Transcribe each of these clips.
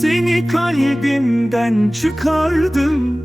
Seni kalbimden çıkardım.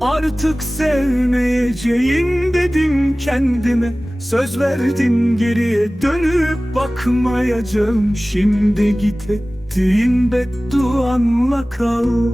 Artık sevmeyeceğim dedim kendime. Söz verdim geriye dönüp bakmayacağım. Şimdi git ettiğin bedduanla kal.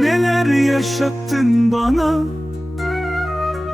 Neler yaşattın bana?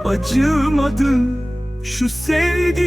Acımadın şu sevgi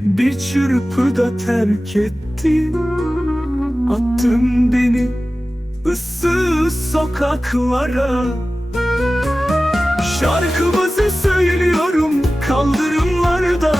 Bir çırpıda terk ettin Attın beni ıssız sokaklara. Şarkımızı söylüyorum kaldırımlarda.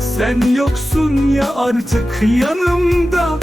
Sen yoksun ya artık yanımda.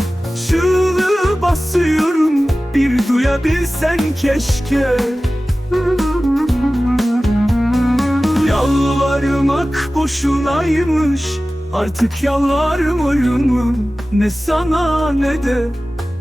Çığlığı basıyorum bir duyabilsen keşke. Yalvarmak boşunaymış Artık yalvarmıyorum. Ne sana ne de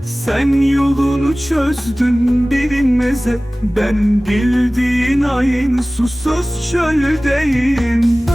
Sen yolunu çözdün bilinmeze. Ben bildiğin ayın susuz çöldeyim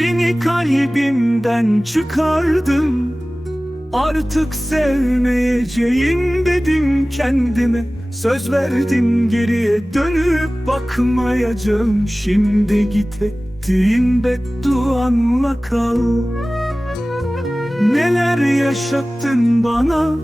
Seni kalbimden çıkardım. Artık sevmeyeceğim dedim kendime. Söz verdim geriye dönüp bakmayacağım. Şimdi git ettiğin bedduanla kal. Neler yaşattın bana?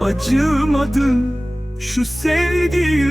Acımadın şu sevgi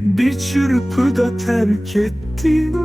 Bir çırpıda terk ettin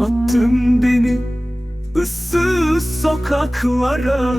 Attın beni ıssız sokaklara.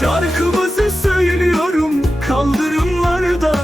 Şarkımızı söylüyorum kaldırımlarda.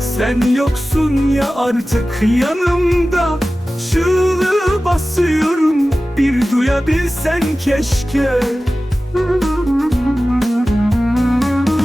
Sen yoksun ya artık yanımda. Çığlığı basıyorum bir duyabilsen keşke.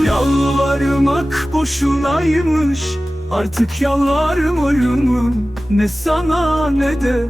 Yalvarmak boşunaymış Artık yalvarmıyorum. Ne sana ne de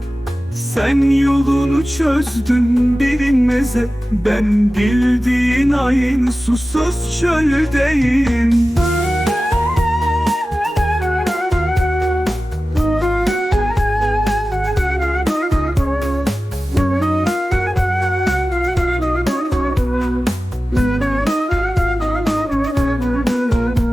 Sen yolunu çözdün bilinmeze. Ben bildiğin ayın susuz çöldeyim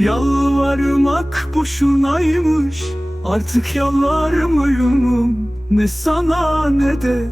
Yalvarmak boşunaymış Artık yalvarmıyorum Ne sana ne de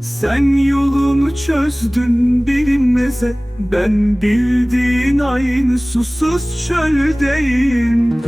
Sen yolunu çözdün bilinmeze Ben bildiğin aynı susuz çöldeyim